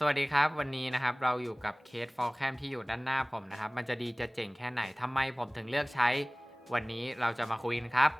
สวัสดีครับวันนี้นะครับเราอยู่กับเคสฟอลแคมที่อยู่ด้านหน้าผมนะครับ มันจะดีจะเจ๋งแค่ไหนทำไมผมถึงเลือกใช้ วันนี้เราจะมาคุยกันครับ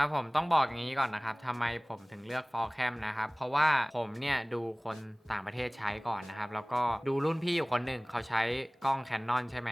ครับผมต้องบอกอย่างนี้ก่อนนะครับทำไมผมถึงเลือก f o r c a m นะครับ เพราะว่าผมเนี่ยดูคนต่างประเทศใช้ก่อนนะครับ แล้วก็ดูรุ่นพี่อยู่คนหนึ่งเขาใช้กล้อง Canon ใช่ไหม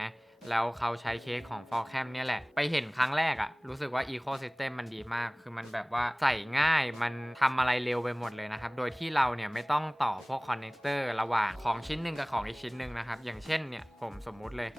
แล้วเขาใช้เคสของ f o r c a m เนี่ยแหละ ไปเห็นครั้งแรกอะรู้สึกว่า Ecosystem มันดีมาก คือมันแบบว่าใส่ง่ายมันทำอะไรเร็วไปหมดเลยนะครับ โดยที่เราเนี่ยไม่ต้องต่อพวกคอนเนคเตอร์ระหว่างของชิ้นหนึ่งกับของอีกชิ้นหนึ่งนะครับ อย่างเช่นเนี่ยผมสมมุติเลย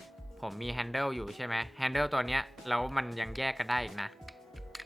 ผมมีแฮนเดิลอยู่ใช่ไหมแฮนเดิลตัวเนี้ยแล้วมันยังแยกกันได้อีกนะ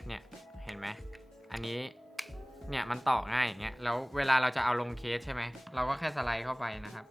เนี่ย เห็นไหมอันนี้เนี่ยมันต่อง่ายอย่างเงี้ยแล้วเวลาเราจะเอาลงเคสใช่ไหมเราก็แค่สไลด์เข้าไปนะครับ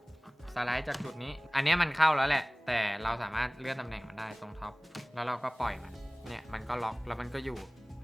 สไลด์จากจุดนี้ อันนี้มันเข้าแล้วแหละ แต่เราสามารถเลื่อนตำแหน่งมันได้ตรงท็อปแล้วเราก็ปล่อยมันเนี่ยมันก็ล็อกแล้วมันก็อยู่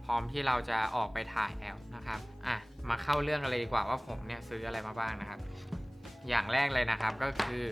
พร้อมที่เราจะออกไปถ่ายแล้วนะครับอะมาเข้าเรื่องกันเลยดีกว่าว่าผมเนี่ยซื้ออะไรมาบ้างนะครับ อย่างแรกเลยนะครับก็คือ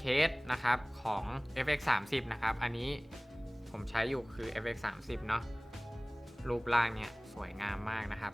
เคสนะครับของ FX 3 0นะครับอันนี้ผมใช้อยู่คือ FX 3 0เนาะรูปร่างเนี่ย สวยงามมากนะครับ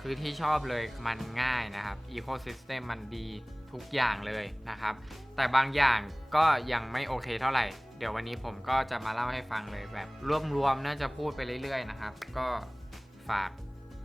คือที่ชอบเลยมันง่ายนะครับ Ecosystem มันดีทุกอย่างเลยนะครับ แต่บางอย่างก็ยังไม่โอเคเท่าไหร่ เดี๋ยววันนี้ผมก็จะมาเล่าให้ฟังเลยแบบรวมๆน่าจะพูดไปเรื่อยๆนะครับ ก็ฝาก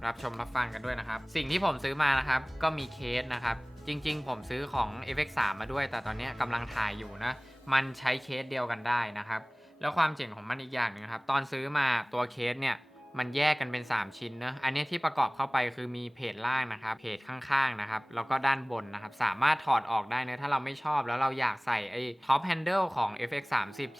รับชมรับฟังกันด้วยนะครับ สิ่งที่ผมซื้อมานะครับก็มีเคสนะครับ จริงๆ ผมซื้อของ FX3 มาด้วย แต่ตอนนี้กำลังถ่ายอยู่นะ มันใช้เคสเดียวกันได้นะครับ แล้วความเจ๋งของมันอีกอย่างหนึงครับ ตอนซื้อมาตัวเคสเนี่ย มันแยกกันเป็น 3 ชิ้นเนอะอันนี้ที่ประกอบเข้าไปคือมีเพจล่างนะครับ เพจข้างๆนะครับ แล้วก็ด้านบนนะครับ สามารถถอดออกได้เนะถ้าเราไม่ชอบแล้วเราอยากใส่ไอ้ท็อปแฮนเดิลของ FX 3 0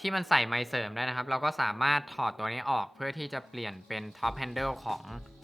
ที่มันใส่ไมค์เสริมได้นะครับ เราก็สามารถถอดตัวนี้ออกเพื่อที่จะเปลี่ยนเป็นท็อปแฮนเดิลของ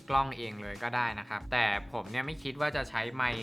กล้องเองเลยก็ได้นะครับ แต่ผมเนี่ยไม่คิดว่าจะใช้ไม์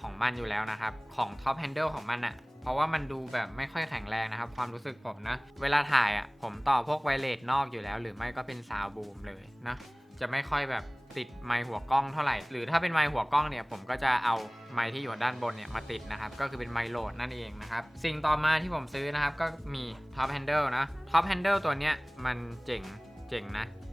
ของมันอยู่แล้วนะครับ ของท็อปแฮนเดิลของมันอะ ราะว่ามันดูแบบไม่ค่อยแข็งแรงนะครับ ความรู้สึกผมนะ เวลาถ่ายอะผมต่อพวกไวเลสนอกอยู่แล้ว หรือไม่ก็เป็นซาวบูมเลยนะจะไม่ค่อยแบบติดไมค์หัวกล้องเท่าไหร่ หรือถ้าเป็นไมค์หัวกล้องเนี่ยผมก็จะเอาไมค์ที่อยู่ด้านบนเนี่ยมาติดนะครับ ก็คือเป็นไมค์โหลดนั่นเองนะครับ สิ่งต่อมาที่ผมซื้อนะครับ ก็มีท็อปแฮนเดิลนะท็อปแฮนเดิลตัวเนี้ยมันเจ๋งเจ๋งนะ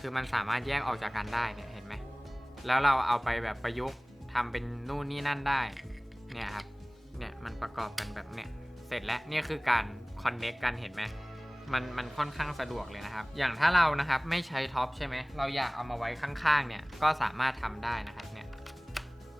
คือมันสามารถแยกออกจากกันได้เนี่ยเห็นไหมแล้วเราเอาไปแบบประยุกต์ทำเป็นนู่นนี่นั่นได้เนี่ยครับ เนี่ยมันประกอบกันแบบเนี่ยเสร็จแล้วเนี่ยคือการคอนเน็กกันเห็นไหมมันมันค่อนข้างสะดวกเลยนะครับ อย่างถ้าเรานะครับไม่ใช้ท็อปใช่ไหมเราอยากเอามาไว้ข้างๆเนี่ยก็สามารถทำได้นะครับเนี่ย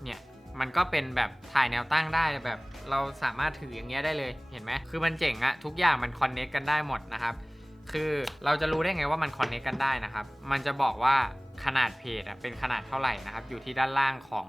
เนี่ยมันก็เป็นแบบถ่ายแนวตั้งได้แบบ เราสามารถถืออย่างเงี้ยได้เลยเห็นไหมคือมันเจ๋งอะทุกอย่างมันคอนเน็กกันได้หมดนะครับคือเราจะรู้ได้ไงว่ามันคอนเน็กกันได้นะครับ มันจะบอกว่าขนาดเพจอะเป็นขนาดเท่าไหร่นะครับ อยู่ที่ด้านล่างของ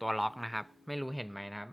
ตัวล็อกนะครับ ไม่รู้เห็นไหมนะครับ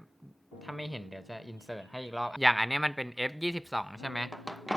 ถ้าไม่เห็นเดี๋ยวจะ insert ให้อีกรอบ อย่างอันนี้มันเป็น F 22ใช่ไหม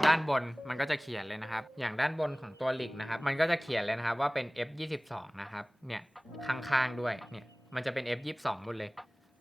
ด้านบนมันก็จะเขียนเลยนะครับ อย่างด้านบนของตัวหลิกนะครับ มันก็จะเขียนเลยนะครับว่าเป็น F 22นะครับ เนี่ยข้างๆด้วย เนี่ยมันจะเป็น F 22หมดเลย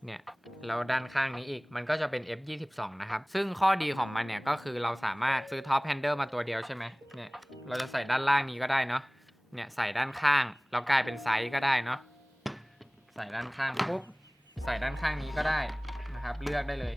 เนี่ยแล้วด้านข้างนี้อีก มันก็จะเป็น F 22นะครับ ซึ่งข้อดีของมันเนี่ยก็คือเราสามารถซื้อท็อปแฮนเดิลมาตัวเดียวใช่ไหมเนี่ย เราจะใส่ด้านล่างนี้ก็ได้เนาะ เนี่ยใส่ด้านข้างแล้วกลายเป็นไซส์ก็ได้เนาะ ใส่ด้านข้างปุ๊บ ใส่ด้านข้างนี้ก็ได้ นะครับ เลือกได้เลย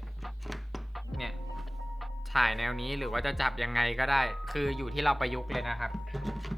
เนี่ยถ่ายแนวนี้หรือว่าจะจับยังไงก็ได้ คืออยู่ที่เราประยุกต์เลยนะครับ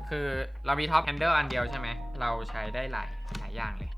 คือเรามีท็อปแฮนเดิลอันเดียวใช่ไหม เราใช้ได้หลายหลายอย่างเลย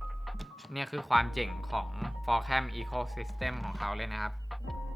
เนี่ยคือความเจ๋งของ f o r c a m Ecosystem ของเขาเลยนะครับ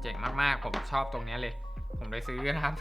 เจ๋งมากๆ ผมชอบตรงนี้เลย ผมเลยซื้อนะครับ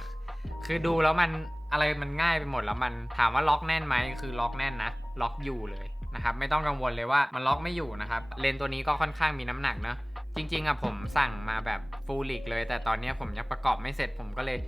คือดูแล้วมันอะไรมันง่ายไปหมดแล้วมันถามว่าล็อกแน่นไหมคือล็อกแน่นนะ ล็อกอยู่เลยนะครับ ไม่ต้องกังวลเลยว่ามันล็อกไม่อยู่นะครับ เลนตัวนี้ก็ค่อนข้างมีน้ำหนักเนอะ จริงๆอะผมสั่งมาแบบฟูลิกเลย แต่ตอนนี้ผมยังประกอบไม่เสร็จผมก็เลย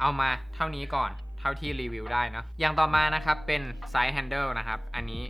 เอามาเท่านี้ก่อน เท่าที่รีวิวได้เนอะอย่างต่อมานะครับเป็นไซส์แฮนเดิลนะครับ อันนี้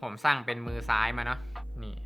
ผมสั่งเป็นมือซ้ายมาเนาะนี่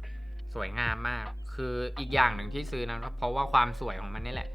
สวยงามมาก คืออีกอย่างหนึ่งที่ซื้อนะครับเพราะว่าความสวยของมันนี่แหละ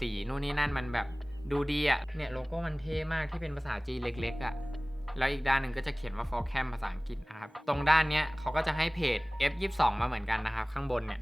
สีนู่นนี่นั่นมันแบบดูดีอะ่ะเนี่ยโลโก้มันเท่มากที่เป็นภาษาจีนเล็กๆอะ่ะแล้วอีกด้านหนึ่งก็จะเขียนว่า for cam ภาษาอังกฤษนะครับ ตรงด้านเนี้ยเขาก็จะให้เพจ F22 มาเหมือนกันนะครับ ข้างบนเนี่ย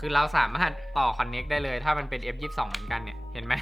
คือเราสามารถต่อ connect ได้เลย ถ้ามันเป็น F22 เหมือนกันเนี่ย เห็นไหม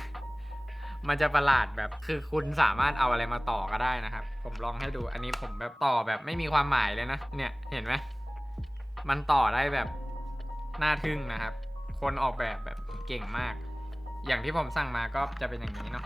มันจะประหลาดแบบ คือคุณสามารถเอาอะไรมาต่อก็ได้นะครับ ผมลองให้ดู อันนี้ผมแบบต่อแบบไม่มีความหมายเลยนะ เนี่ย เห็นไหม มันต่อได้แบบน่าทึ่งนะครับ คนออกแบบแบบเก่งมาก อย่างที่ผมสั่งมาก็จะเป็นอย่างนี้เนาะ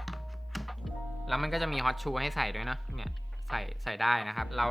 แล้วมันก็จะมีฮอตชูให้ใส่ด้วยเนาะ เนี่ย ใส่ใส่ได้นะครับ เรา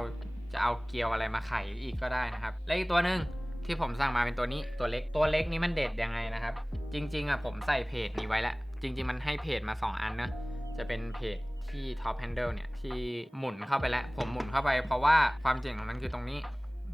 จะเอาเกลียวอะไรมาไขอีกก็ได้นะครับ และอีกตัวหนึ่ง ที่ผมสั่งมาเป็นตัวนี้ตัวเล็กตัวเล็กนี้มันเด็ดยังไงนะครับ จริง ๆอะผมใส่เพจนี้ไว้แล้วจริง ๆ มันให้เพจมา 2 อันเนะจะเป็นเพจที่ Top Handle เนี่ยที่หมุนเข้าไปแล้ว ผมหมุนเข้าไปเพราะว่าความเจ๋งของมันคือตรงนี้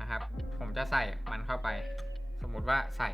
นะครับ ผมจะใส่มันเข้าไป สมมุติว่าใส่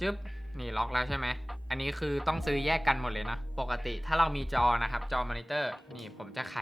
จึ๊บนี่ล็อกแล้วใช่ไหมอันนี้คือต้องซื้อแยกกันหมดเลยนะ ปกติถ้าเรามีจอนะครับจอมอนิเตอร์นี่ผมจะไข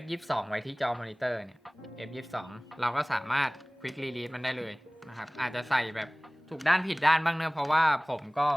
F22 ไว้ที่จอมอนิเตอร์เนี่ย F22 เราก็สามารถ Quick Release มันได้เลยนะครับ อาจจะใส่แบบถูกด้านผิดด้านบ้างเนอะเพราะว่าผมก็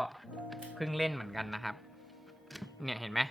เพิ่งเล่นเหมือนกันนะครับ เนี่ยเห็นไหม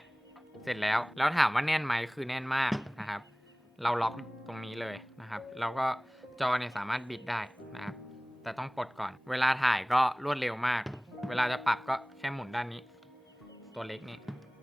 เสร็จแล้วแล้วถามว่าแน่นไหมคือแน่นมากนะครับ เราล็อกตรงนี้เลยนะครับแล้วก็จอเนี่ยสามารถบิดได้นะครับ แต่ต้องปลดก่อน เวลาถ่ายก็รวดเร็วมาก เวลาจะปรับก็แค่หมุนด้านนี้ ตัวเล็กนี่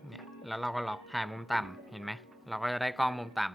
เนี่ยแล้วเราก็ล็อกถ่ายมุมต่ำเห็นไหมเราก็จะได้กล้องมุมต่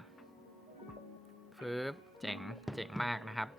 ำฟืบเจ๋งเจ๋งมากนะครับ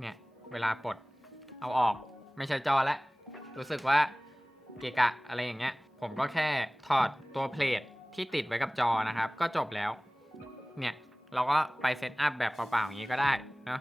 เนี่ย เวลาปลดเอาออกไม่ใช่จอแล้วรู้สึกว่าเกะกะอะไรอย่างเงี้ย ผมก็แค่ถอดตัวเพลทที่ติดไว้กับจอนะครับ ก็จบแล้ว เนี่ย เราก็ไปเซตอัพแบบเปล่าๆอย่างนี้ก็ได้เนาะ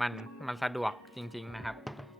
มันมันสะดวกจริง ๆนะครับ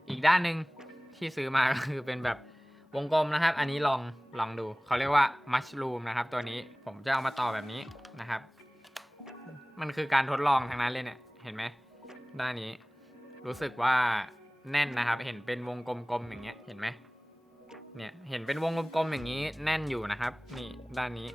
อีกด้านหนึ่งที่ซื้อมาก็คือเป็นแบบวงกลมนะครับ อันนี้ลองลองดูเขาเรียกว่ามัชลูมนะครับ ตัวนี้ผมจะเอามาต่อแบบนี้นะครับ มันคือการทดลองทั้งนั้นเลยเนี่ย เห็นไหมด้านนี้ รู้สึกว่าแน่นนะครับ เห็นเป็นวงกลมๆอย่างเงี้ย เห็นไหมเนี่ย เห็นเป็นวงกลมๆอย่างนี้แน่นอยู่นะครับ นี่ด้านนี้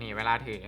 นี่เวลาถือ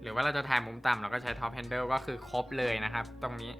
หรือว่าเราจะถ่ายมุมต่ำเราก็ใช้ท็อปแฮนเดิลก็คือครบเลยนะครับ ตรงนี้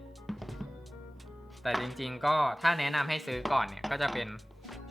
แต่จริงๆก็ถ้าแนะนำให้ซื้อก่อนเนี่ยก็จะเป็น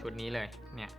ชุดนี้เลย เนี่ย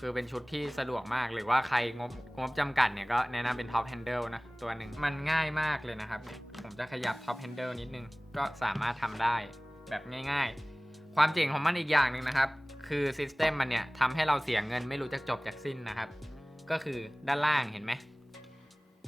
คือเป็นชุดที่สะดวกมากหรือว่าใครงบงบจำกัดเนี่ยก็แนะนำเป็นท็อปแฮนเดิลนะตัวหนึ่งมันง่ายมากเลยนะครับผมจะขยับท็อปแฮนเดิลนิดนึง ก็สามารถทำได้แบบง่าย ๆ ความเจ๋งของมันอีกอย่างหนึ่งนะครับ คือซิสเต็มมันเนี่ยทำให้เราเสียเงินไม่รู้จะจบจากสิ้นนะครับ ก็คือด้านล่างเห็นไหม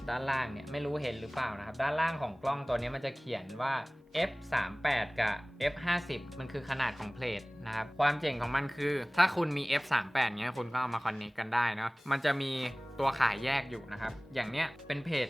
ด้านล่างเนี่ยไม่รู้เห็นหรือเปล่านะครับ ด้านล่างของกล้องตัวนี้มันจะเขียนว่า f38 กับ f50 มันคือขนาดของเพลทนะครับ ความเจ๋งของมันคือ ถ้าคุณมี f38 เนี้ยคุณก็เอามาคอนเนคกันได้เนาะมันจะมีตัวขายแยกอยู่นะครับ อย่างเนี้ยเป็นเพจ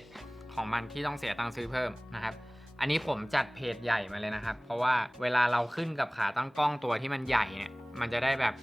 ของมันที่ต้องเสียตังค์ซื้อเพิ่มนะครับ อันนี้ผมจัดเพจใหญ่มาเลยนะครับ เพราะว่าเวลาเราขึ้นกับขาตั้งกล้องตัวที่มันใหญ่เนี่ยมันจะได้แบบ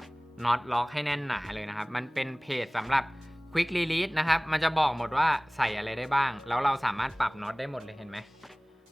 น็อตล็อกให้แน่นหนาเลยนะครับ มันเป็นเพจสำหรับ Quick Release นะครับ มันจะบอกหมดว่าใส่อะไรได้บ้าง แล้วเราสามารถปรับน็อตได้หมดเลยเห็นไหม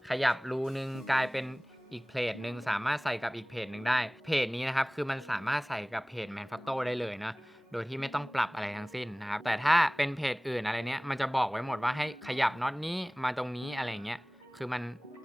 ขยับรูนึงกลายเป็นอีกเพจหนึ่งสามารถใส่กับอีกเพจหนึ่งได้ เพจนี้นะครับคือมันสามารถใส่กับเพจ m a n f o t o ได้เลยนะโดยที่ไม่ต้องปรับอะไรทั้งสิ้นนะครับ แต่ถ้าเป็นเพจอื่นอะไรเนี้ยมันจะบอกไว้หมดว่าให้ขยับน็อตนี้มาตรงนี้อะไรเงี้ย คือมัน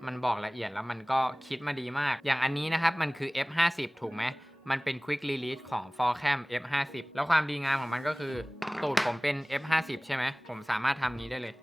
มันบอกละเอียดแล้วมันก็คิดมาดีมาก อย่างอันนี้นะครับ มันคือ F50 ถูกไหม มันเป็น Quick Release ของ f o r c a m F50 แล้วความดีงามของมันก็คือตูดผมเป็น F50 ใช่ไหม ผมสามารถทำนี้ได้เลย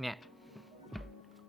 เนี่ย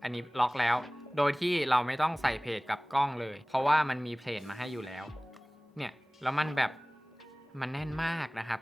อันนี้ล็อกแล้ว โดยที่เราไม่ต้องใส่เพจกับกล้องเลย เพราะว่ามันมีเพจมาให้อยู่แล้ว เนี่ยแล้วมันแบบมันแน่นมากนะครับ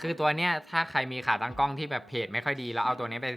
คือตัวเนี้ยถ้าใครมีขาตั้งกล้องที่แบบเพจไม่ค่อยดีแล้วเอาตัวนี้ไป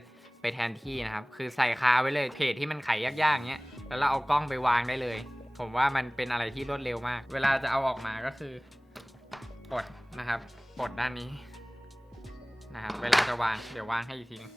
ไปแทนที่นะครับ คือใส่คาไว้เลยเพจที่มันไขยากๆอย่างเงี้ย แล้วเราเอากล้องไปวางได้เลย ผมว่ามันเป็นอะไรที่รวดเร็วมาก เวลาจะเอาออกมาก็คือปดนะครับปดด้านนี้นะครับ เวลาจะวางเดี๋ยววางให้อีกทีนึง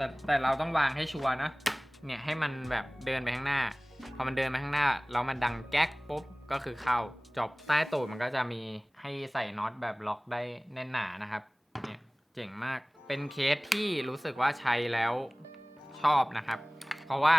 แต่แต่เราต้องวางให้ชัวร์นะ เนี่ยให้มันแบบเดินไปข้างหน้า พอมันเดินไปข้างหน้าแล้วมันดังแก๊กปุ๊บก็คือเข้าจบใต้ตูดมันก็จะมีให้ใส่น็อตแบบล็อกได้แน่นหนานะครับ เนี่ยเจ๋งมาก เป็นเคสที่รู้สึกว่าใช้แล้วชอบนะครับ เพราะว่า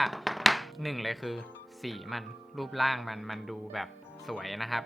หนึ่งเลยคือสีมันรูปร่างมันมันดูแบบสวยนะครับ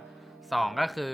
สองก็คือ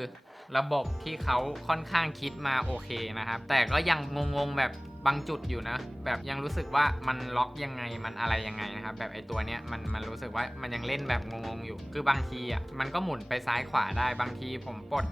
ระบบที่เขาค่อนข้างคิดมาโอเคนะครับ แต่ก็ยังงงๆแบบ บางจุดอยู่นะ แบบยังรู้สึกว่ามันล็อกยังไงมันอะไรยังไงนะครับแบบไอตัวเนี้ยมันมันรู้สึกว่ามันยังเล่นแบบงงๆอยู่ คือบางทีอะมันก็หมุนไปซ้ายขวาได้บางทีผมปลด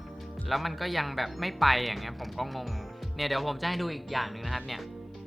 แล้วมันก็ยังแบบไม่ไปอย่างเงี้ยผมก็งงเนี่ยเดี๋ยวผมจะให้ดูอีกอย่างหนึ่งนะครับเนี่ย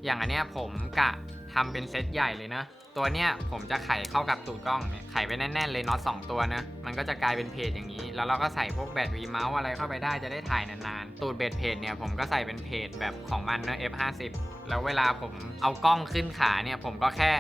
อย่างอันเนี้ยผมกะทำเป็นเซตใหญ่เลยนะ ตัวเนี้ยผมจะไขเข้ากับตูดกล้องเนี่ยไขไว้แน่นๆเลยน็อตสองตัวนะมันก็จะกลายเป็นเพจอย่างนี้ แล้วเราก็ใส่พวกแบตวีเมาส์อะไรเข้าไปได้จะได้ถ่ายนานๆตูดเบสเพจเนี่ยผมก็ใส่เป็นเพจแบบของมันเนอะ F50 แล้วเวลาผมเอากล้องขึ้นขาเนี่ยผมก็แค่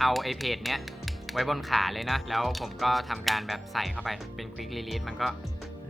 เอาไอเพจเนี้ยไว้บนขาเลยนะ แล้วผมก็ทำการแบบใส่เข้าไปเป็นควิกรีลีสมันก็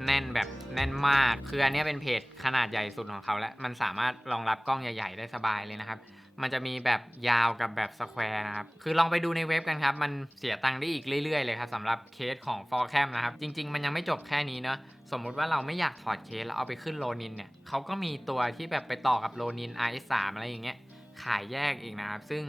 แน่นแบบแน่นมาก คืออันเนี้ยเป็นเพจขนาดใหญ่สุดของเขาแล้ว มันสามารถรองรับกล้องใหญ่ ๆ ได้สบายเลยนะครับ มันจะมีแบบยาวกับแบบสแควร์นะครับ คือลองไปดูในเว็บกันครับ มันเสียตังค์ได้อีกเรื่อยๆเลยครับสำหรับเคสของ f o r c a m นะครับ จริง ๆ มันยังไม่จบแค่นี้เนอะสมมุติว่าเราไม่อยากถอดเคสแล้วเอาไปขึ้นโลนินเนี่ยเขาก็มีตัวที่แบบไปต่อกับโลนิน RS3 อะไรอย่างเงี้ยขายแยกอีกนะครับ ซึ่ง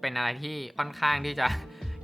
เป็นอะไรที่ค่อนข้างที่จะ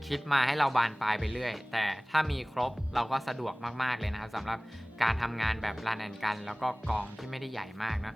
คิดมาให้เราบานปลายไปเรื่อย แต่ถ้ามีครบเราก็สะดวกมากๆเลยนะครับสำหรับการทำงานแบบรันแอนกัน แล้วก็กองที่ไม่ได้ใหญ่มากนะ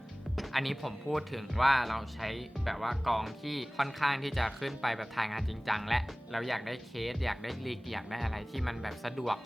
อันนี้ผมพูดถึงว่าเราใช้แบบว่ากองที่ค่อนข้างที่จะขึ้นไปแบบถ่ายงานจริงจังและเราอยากได้เคส อยากได้ลีกอยากได้อะไรที่มันแบบสะดวก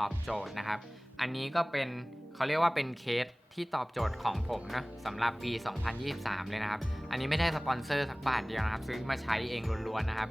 ตอบโจทย์นะครับ อันนี้ก็เป็นเขาเรียกว่าเป็นเคสที่ตอบโจทย์ของผมนะสำหรับปี 2023 เลยนะครับ อันนี้ไม่ได้สปอนเซอร์สักบาทเดียวนะครับ ซื้อมาใช้เองล้วนๆนะครับ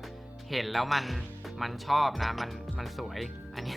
เห็นแล้วมันมันชอบนะมันมันสวยอันนี้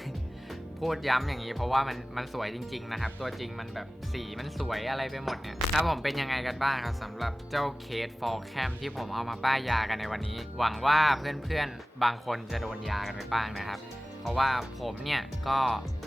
พูดย้ำอย่างนี้เพราะว่ามันมันสวยจริง ๆ นะครับ ตัวจริงมันแบบสีมันสวยอะไรไปหมดเนี่ยถ้าผมเป็นยังไงกันบ้างครับสำหรับเจ้าเคส for cam ที่ผมเอามาป้ายยากันในวันนี้ หวังว่าเพื่อนๆบางคนจะโดนยากันไปบ้างนะครับ เพราะว่าผมเนี่ยก็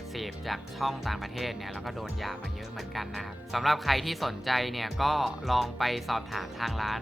เสพจากช่องต่างประเทศเนี่ยแล้วก็โดนยามาเยอะเหมือนกันนะครับสำหรับใครที่สนใจเนี่ยก็ลองไปสอบถามทางร้าน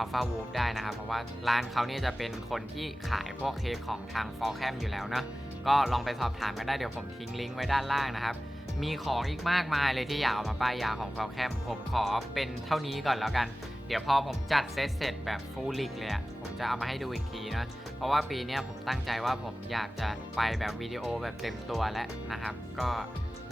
Alpha w o o f ได้นะครับ เพราะว่าร้านเขาเนี่ยจะเป็นคนที่ขายพวกเคสของทาง f o r c a m อยู่แล้วเนอะก็ลองไปสอบถามกันได้เดี๋ยวผมทิ้งลิงก์ไว้ด้านล่างนะครับ มีของอีกมากมายเลยที่อยากเอามาป้ายยาของ f o r c a m ผมขอเป็นเท่านี้ก่อนแล้วกัน เดี๋ยวพอผมจัดเซตเสร็จแบบฟูลลิกเลยผมจะเอามาให้ดูอีกทีนะเพราะว่าปีนี้ผมตั้งใจว่าผมอยากจะไปแบบวิดีโอแบบเต็มตัวแล้วนะครับ ก็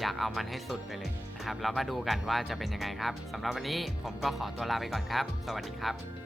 อยากเอามันให้สุดไปเลยนะครับแล้วมาดูกันว่าจะเป็นยังไงครับสำหรับวันนี้ผมก็ขอตัวลาไปก่อนครับ สวัสดีครับ